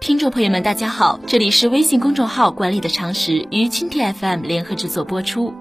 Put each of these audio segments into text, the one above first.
听众朋友们，大家好，这里是微信公众号管理的常识与蜻蜓 FM 联合制作播出。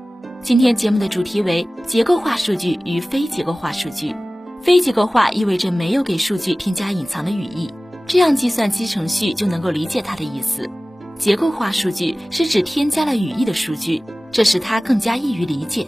今天节目的主题为结构化数据与非结构化数据。非结构化意味着没有给数据添加隐藏的语义，这样计算机程序就能够理解它的意思。结构化数据是指添加了语义的数据，这使它更加易于理解。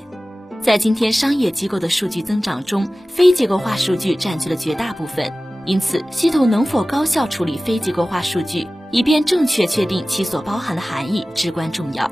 在今天商业机构的数据增长中，非结构化数据占据了绝大部分。因此，系统能否高效处理非结构化数据，以便正确确定其所包含的含义，至关重要。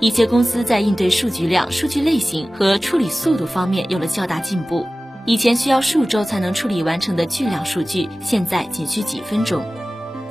一些公司在应对数据量、数据类型和处理速度方面有了较大进步。以前需要数周才能处理完成的巨量数据，现在仅需几分钟。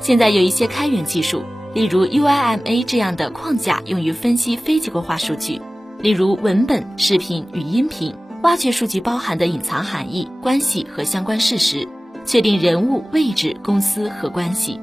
现在有一些开源技术，例如 UIMA 这样的框架，用于分析非结构化数据，例如文本、视频与音频，挖掘数据包含的隐藏含义、关系和相关事实。确定人物、位置、公司和关系。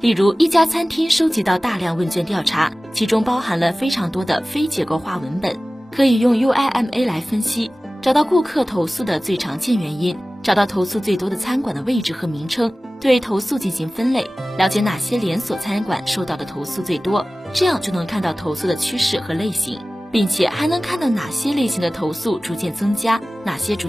例如，一家餐厅收集到大量问卷调查，其中包含了非常多的非结构化文本，可以用 UIMA 来分析，找到顾客投诉的最常见原因，找到投诉最多的餐馆的位置和名称，对投诉进行分类，了解哪些连锁餐馆受到的投诉最多，这样就能看到投诉的趋势和类型，并且还能看到哪些类型的投诉逐渐增加，哪些逐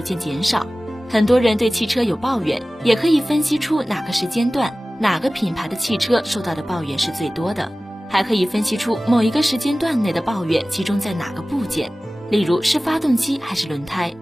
渐减少。很多人对汽车有抱怨，也可以分析出哪个时间段哪个品牌的汽车受到的抱怨是最多的，还可以分析出某一个时间段内的抱怨集中在哪个部件，例如是发动机还是轮胎。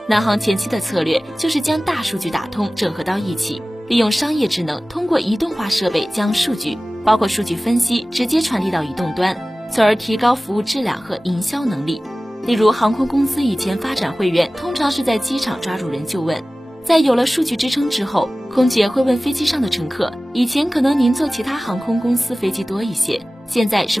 南航前期的策略就是将大数据打通整合到一起，利用商业智能，通过移动化设备将数据，包括数据分析，直接传递到移动端，从而提高服务质量和营销能力。例如，航空公司以前发展会员，通常是在机场抓住人就问。在有了数据支撑之后，空姐会问飞机上的乘客：以前可能您坐其他航空公司飞机多一些，现在是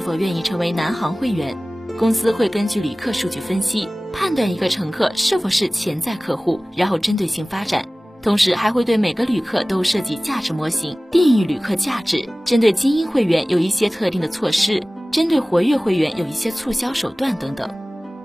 否愿意成为南航会员？公司会根据旅客数据分析，判断一个乘客是否是潜在客户，然后针对性发展。同时，还会对每个旅客都设计价值模型，定义旅客价值。针对精英会员有一些特定的措施，针对活跃会员有一些促销手段等等。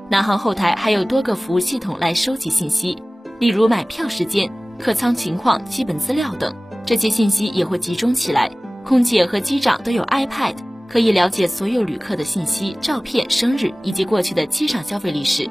南航后台还有多个服务系统来收集信息，例如买票时间、客舱情况、基本资料等，这些信息也会集中起来。空姐和机长都有 iPad，可以了解所有旅客的信息、照片、生日以及过去的机场消费历史。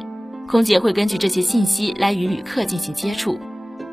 空姐会根据这些信息来与旅客进行接触。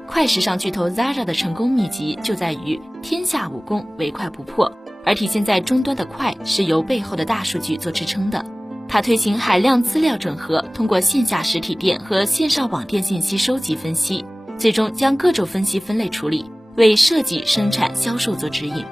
快时尚巨头 Zara 的成功秘籍就在于天下武功唯快不破，而体现在终端的快是由背后的大数据做支撑的。它推行海量资料整合，通过线下实体店和线上网店信息收集分析，最终将各种分析分类处理，为设计、生产、销售做指引。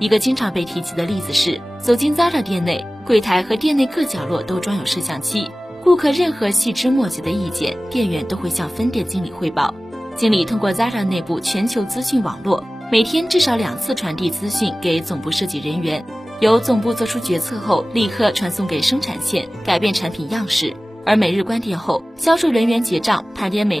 一个经常被提及的例子是，走进 Zara 店内，柜台和店内各角落都装有摄像机，顾客任何细枝末节的意见，店员都会向分店经理汇报。经理通过 Zara 内部全球资讯网络，每天至少两次传递资讯给总部设计人员。由总部做出决策后，立刻传送给生产线，改变产品样式。而每日关店后，销售人员结账，盘点每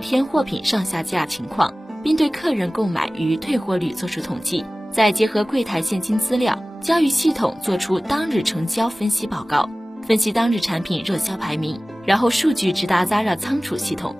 天货品上下架情况，并对客人购买与退货率做出统计，再结合柜台现金资料，交予系统做出当日成交分析报告，分析当日产品热销排名，然后数据直达 Zara 仓储系统。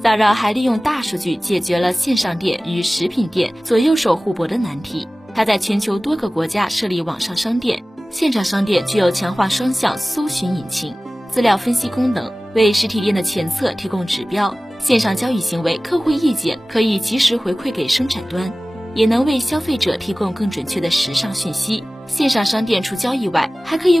Zara 还利用大数据解决了线上店与食品店左右手互搏的难题。它在全球多个国家设立网上商店，线上商店具有强化双向搜寻引擎、资料分析功能，为实体店的前测提供指标；线上交易行为客户意见可以及时回馈给生产端，也能为消费者提供更准确的时尚讯息。线上商店除交易外，还可以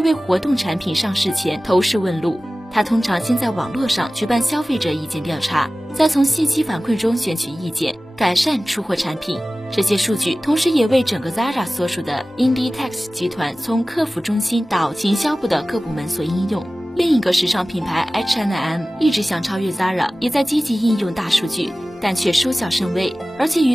为活动产品上市前投石问路。它通常先在网络上举办消费者意见调查，再从信息反馈中选取意见，改善出货产品。这些数据同时也为整个 Zara 所属的 Inditex 集团从客服中心到营销部的各部门所应用。另一个时尚品牌 H&M 一直想超越 Zara，也在积极应用大数据，但却收效甚微，而且与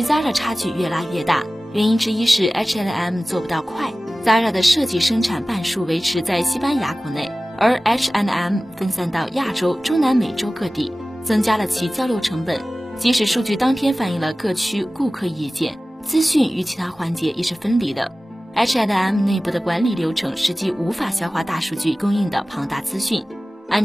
Zara 差距越拉越大。原因之一是 H&M 做不到快，Zara 的设计生产半数维持在西班牙国内，而 H&M 分散到亚洲、中南美洲各地，增加了其交流成本。即使数据当天反映了各区顾客意见。资讯与其他环节也是分离的，H&M 内部的管理流程实际无法消化大数据供应的庞大资讯。按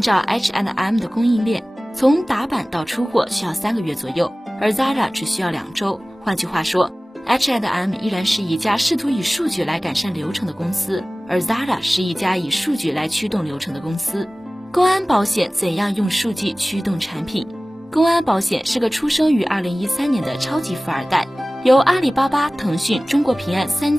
照 H&M 的供应链，从打版到出货需要三个月左右，而 Zara 只需要两周。换句话说 H&M 依然是一家试图以数据来改善流程的公司，而 Zara 是一家以数据来驱动流程的公司。公安保险怎样用数据驱动产品？公安保险是个出生于2013年的超级富二代，由阿里巴巴、腾讯、中国平安三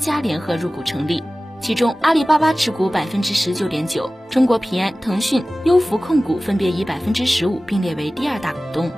家联合入股成立。其中，阿里巴巴持股百分之十九点九，中国平安、腾讯、优福控股分别以百分之十五并列为第二大股东。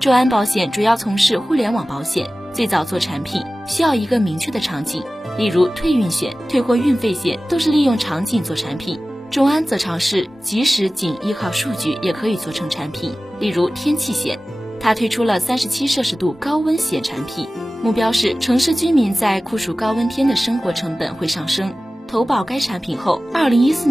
众安保险主要从事互联网保险，最早做产品需要一个明确的场景，例如退运险、退货运费险都是利用场景做产品。众安则尝试即使仅依靠数据也可以做成产品，例如天气险，它推出了三十七摄氏度高温险产品，目标是城市居民在酷暑高温天的生活成本会上升。投保该产品后，二零一四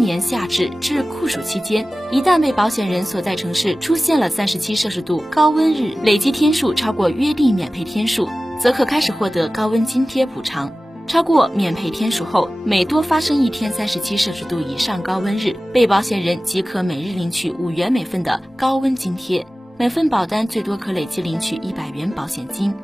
年夏至至酷暑期间，一旦被保险人所在城市出现了三十七摄氏度高温日，累计天数超过约定免赔天数，则可开始获得高温津贴补偿。超过免赔天数后，每多发生一天三十七摄氏度以上高温日，被保险人即可每日领取五元每份的高温津贴，每份保单最多可累计领取一百元保险金。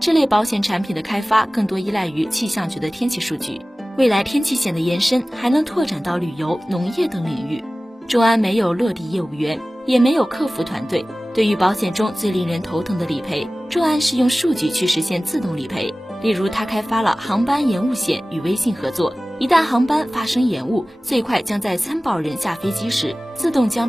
这类保险产品的开发更多依赖于气象局的天气数据。未来天气险的延伸还能拓展到旅游、农业等领域。众安没有落地业务员，也没有客服团队。对于保险中最令人头疼的理赔，众安是用数据去实现自动理赔。例如，他开发了航班延误险，与微信合作，一旦航班发生延误，最快将在参保人下飞机时自动将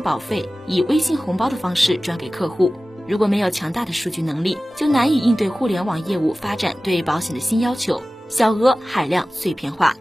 保费以微信红包的方式转给客户。如果没有强大的数据能力，就难以应对互联网业务发展对保险的新要求。小额海量碎片化。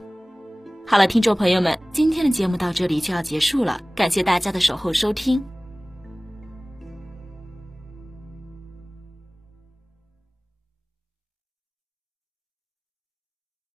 好了，听众朋友们，今天的节目到这里就要结束了，感谢大家的守候收听。